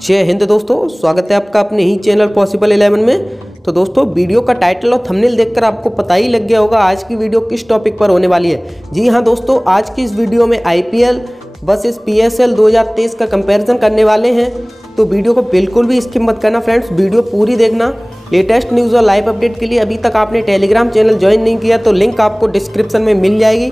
जय हिंद दोस्तों, स्वागत है आपका अपने ही चैनल पॉसिबल इलेवन में। तो दोस्तों, वीडियो का टाइटल और थंबनेल देखकर आपको पता ही लग गया होगा आज की वीडियो किस टॉपिक पर होने वाली है। जी हाँ दोस्तों, आज की इस वीडियो में आईपीएल वर्सेस पीएसएल 2023 का कंपैरिजन करने वाले हैं। तो वीडियो को बिल्कुल भी स्किप मत करना फ्रेंड्स वीडियो पूरी देखना। लेटेस्ट न्यूज़ और लाइव अपडेट के लिए अभी तक आपने टेलीग्राम चैनल ज्वाइन नहीं किया तो लिंक आपको डिस्क्रिप्शन में मिल जाएगी।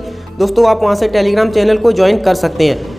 दोस्तों, आप वहाँ से टेलीग्राम चैनल को ज्वाइन कर सकते हैं।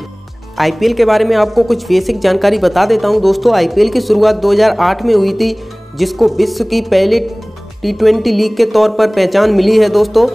आईपीएल के बारे में आपको कुछ बेसिक जानकारी बता देता हूँ। दोस्तों, आईपीएल की शुरुआत 2008 में हुई थी, जिसको विश्व की पहली टी ट्वेंटी लीग के तौर पर पहचान मिली है दोस्तों।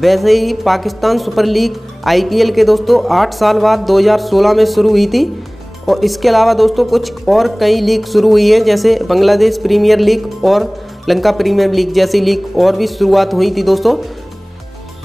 वैसे ही पाकिस्तान सुपर लीग आईपीएल के दोस्तों, आठ साल बाद 2016 में शुरू हुई थी। और इसके अलावा दोस्तों, कुछ और कई लीग शुरू हुई हैं, जैसे बांग्लादेश प्रीमियर लीग और लंका प्रीमियर लीग जैसी लीग और भी शुरुआत हुई थी दोस्तों।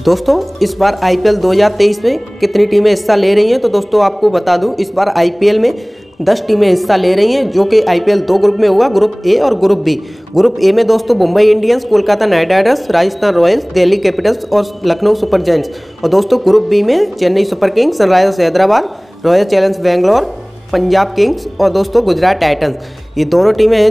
दोस्तों, इस बार आईपीएल 2023 में कितनी टीमें हिस्सा ले रही हैं? तो दोस्तों, आपको बता दूँ, इस बार आईपीएल में 10 टीमें हिस्सा ले रही हैं, जो कि आईपीएल दो ग्रुप में हुआ, ग्रुप ए और ग्रुप बी ग्रुप ए में दोस्तों, Mumbai Indians, Kolkata Knight Riders, Rajasthan Royals, Delhi Capitals और लखनऊ सुपर जैंट्स। और दोस्तों, ग्रुप बी में Chennai Super Kings, Sunrisers Hyderabad, Royal Challenge Bangalore, Punjab Kings और दोस्तों, गुजरात टाइटन्स ये दोनों टीमें हैं,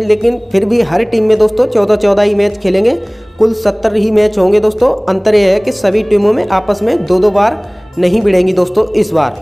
लेकिन फिर भी हर टीम में दोस्तों चौदह चौदह ही मैच खेलेंगे। कुल सत्तर ही मैच होंगे दोस्तों। अंतर यह है कि सभी टीमों में आपस में दो दो बार नहीं भिड़ेंगी दोस्तों इस बार।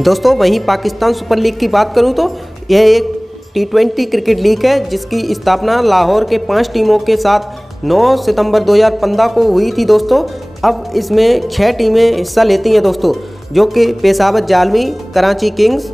दोस्तों, वहीं पाकिस्तान सुपर लीग की बात करूँ तो यह एक टी क्रिकेट लीग है, जिसकी स्थापना लाहौर के पाँच टीमों के साथ 9 सितंबर 2015 को हुई थी दोस्तों। अब इसमें छः टीमें हिस्सा लेती हैं दोस्तों, जो कि पेशावर जालमी, कराची किंग्स,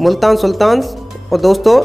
मुल्तान सुल्तान्स और दोस्तों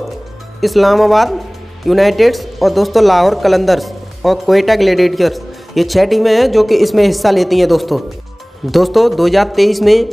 इस्लामाबाद यूनाइटेड्स और दोस्तों लाहौर कलंदर्स। और कोयटा ग्लेडिएटर्स ये छः टीमें हैं जो कि इसमें हिस्सा लेती हैं दोस्तों। दोस्तों 2023 में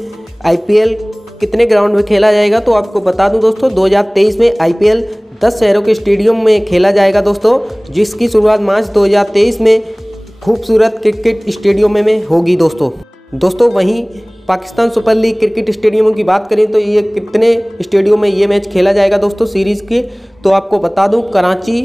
आईपीएल कितने ग्राउंड में खेला जाएगा तो आपको बता दूँ दोस्तों 2023 में आईपीएल 10 शहरों के स्टेडियम में खेला जाएगा दोस्तों, जिसकी शुरुआत मार्च 2023 में खूबसूरत क्रिकेट स्टेडियम में होगी दोस्तों। दोस्तों, वहीं पाकिस्तान सुपर लीग क्रिकेट स्टेडियमों की बात करें तो ये कितने स्टेडियम में ये मैच खेला जाएगा दोस्तों सीरीज़ के तो आपको बता दूँ, कराची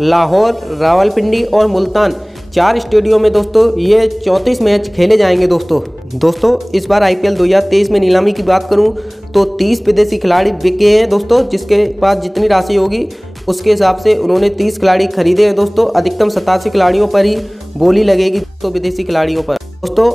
लाहौर, रावलपिंडी और मुल्तान। चार स्टेडियम में दोस्तों, ये चौंतीस मैच खेले जाएँगे दोस्तों। दोस्तों, इस बार आईपीएल 2023 में नीलामी की बात करूँ तो 30 विदेशी खिलाड़ी बिके हैं दोस्तों, जिसके पास जितनी राशि होगी, उसके हिसाब से उन्होंने 30 खिलाड़ी खरीदे हैं दोस्तों। अधिकतम सतासी खिलाड़ियों पर ही बोली लगेगी तो विदेशी खिलाड़ियों पर। दोस्तों,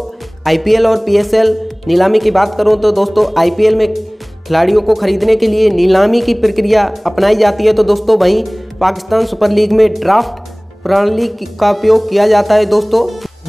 आईपीएल और पीएसएल, नीलामी की बात करूँ तो दोस्तों, आईपीएल में खिलाड़ियों को खरीदने के लिए नीलामी की प्रक्रिया अपनाई जाती है। तो दोस्तों, वहीं पाकिस्तान सुपर लीग में ड्राफ्ट प्रणाली का उपयोग किया जाता है दोस्तों।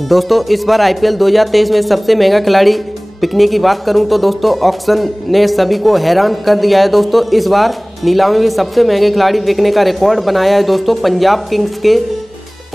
दोस्तों, इस बार आईपीएल 2023 में सबसे महँगा खिलाड़ी बिकने की बात करूँ तो दोस्तों ऑक्शन ने सभी को हैरान कर दिया है दोस्तों। इस बार नीलामी में सबसे महँगे खिलाड़ी बिकने का रिकॉर्ड बनाया है दोस्तों। पंजाब किंग्स के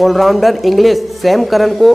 all rounder English Sam Curran को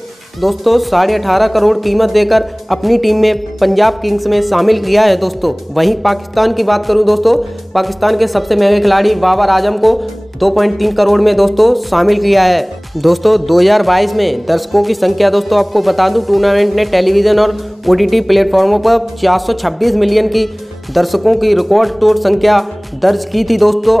दोस्तों, साढ़े अठारह करोड़ कीमत देकर अपनी टीम में पंजाब किंग्स में शामिल किया है दोस्तों। वहीं पाकिस्तान की बात करूँ दोस्तों, पाकिस्तान के सबसे महँगे खिलाड़ी बाबर आज़म को 2.3 करोड़ में दोस्तों शामिल किया है। दोस्तों 2022 में दर्शकों की संख्या दोस्तों, आपको बता दूँ, टूर्नामेंट ने टेलीविज़न और ओ प्लेटफॉर्मों पर 426 मिलियन की दर्शकों की रिकॉर्ड तोड़ संख्या दर्ज की थी दोस्तों,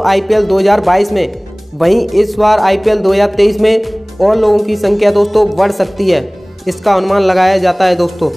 आईपीएल 2022 में। वहीं इस बार आईपीएल 2023 में और लोगों की संख्या दोस्तों बढ़ सकती है। इसका अनुमान लगाया जाता है दोस्तों।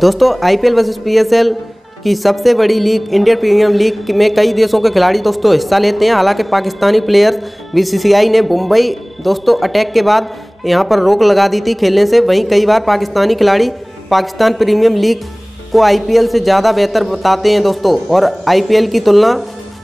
दोस्तों आईपीएल वर्सेस पीएसएल की सबसे बड़ी लीग इंडियन प्रीमियम लीग में कई देशों के खिलाड़ी दोस्तों हिस्सा लेते हैं। हालाँकि पाकिस्तानी प्लेयर्स बीसीसीआई ने मुंबई दोस्तों अटैक के बाद यहाँ पर रोक लगा दी थी खेलने से। वहीं कई बार पाकिस्तानी खिलाड़ी पाकिस्तान प्रीमियम लीग को आईपीएल से ज़्यादा बेहतर बताते हैं दोस्तों और आईपीएल की तुलना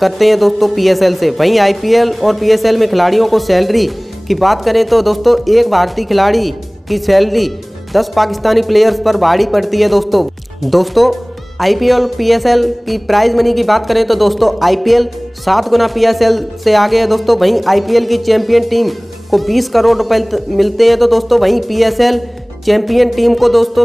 करते हैं दोस्तों पीएसएल से। वहीं आईपीएल और पीएसएल में खिलाड़ियों को सैलरी की बात करें तो दोस्तों, एक भारतीय खिलाड़ी की सैलरी 10 पाकिस्तानी प्लेयर्स पर भारी पड़ती है दोस्तों। दोस्तों आईपीएल और पीएसएल की प्राइज मनी की बात करें तो दोस्तों आईपीएल सात गुना पीएसएल से आगे है दोस्तों। वहीं आईपीएल की चैंपियन टीम को 20 करोड़ रुपए मिलते हैं तो दोस्तों, वहीं पीएसएल चैंपियन टीम को दोस्तों,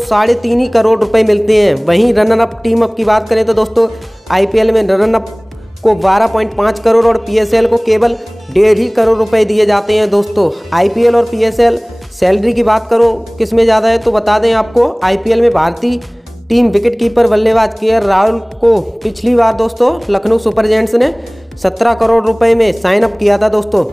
साढ़े तीन ही करोड़ रुपए मिलते हैं। वहीं रनर अप टीम अप की बात करें तो दोस्तों आईपीएल में रनर अप को 12.5 करोड़ और पीएसएल को केवल डेढ़ ही करोड़ रुपए दिए जाते हैं दोस्तों। आईपीएल और पीएसएल सैलरी की बात करो, किसमें ज़्यादा है तो बता दें आपको। आईपीएल में भारतीय टीम विकेट कीपर बल्लेबाज के राहुल को पिछली बार दोस्तों लखनऊ सुपर जेंट्स ने 17 करोड़ रुपए में साइन अप किया था दोस्तों।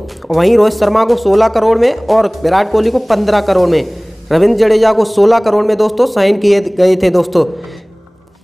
वहीं रोहित शर्मा को 16 करोड़ में और विराट कोहली को 15 करोड़ में। रविंद्र जडेजा को 16 करोड़ में दोस्तों साइन किए गए थे दोस्तों।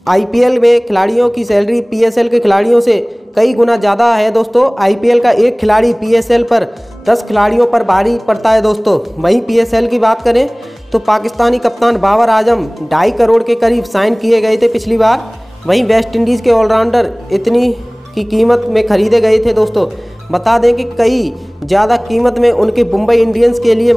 आईपीएल में खिलाड़ियों की सैलरी पीएसएल के खिलाड़ियों से कई गुना ज़्यादा है दोस्तों। आईपीएल का एक खिलाड़ी पीएसएल पर दस खिलाड़ियों पर भारी पड़ता है दोस्तों। वहीं पीएसएल की बात करें तो पाकिस्तानी कप्तान बाबर आज़म ढाई करोड़ के करीब साइन किए गए थे पिछली बार। वहीं वेस्ट इंडीज़ के ऑलराउंडर इतनी की कीमत में खरीदे गए थे दोस्तों। बता दें कि कई ज़्यादा कीमत में उनके मुंबई इंडियंस के लिए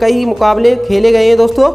कई मुकाबले खेले गए हैं दोस्तों।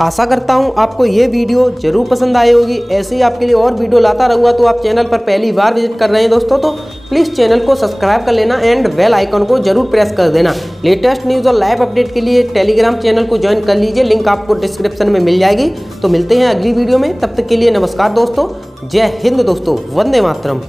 आशा करता हूँ आपको ये वीडियो ज़रूर पसंद आई होगी। ऐसे ही आपके लिए और वीडियो लाता रहूँगा तो आप चैनल पर पहली बार विज़िट कर रहे हैं दोस्तों तो प्लीज़ चैनल को सब्सक्राइब कर लेना एंड बेल आइकन को ज़रूर प्रेस कर देना। लेटेस्ट न्यूज़ और लाइव अपडेट के लिए टेलीग्राम चैनल को ज्वाइन कर लीजिए, लिंक आपको डिस्क्रिप्शन में मिल जाएगी। तो मिलते हैं अगली वीडियो में, तब तक के लिए नमस्कार दोस्तों, जय हिंद दोस्तों, वंदे मातरम।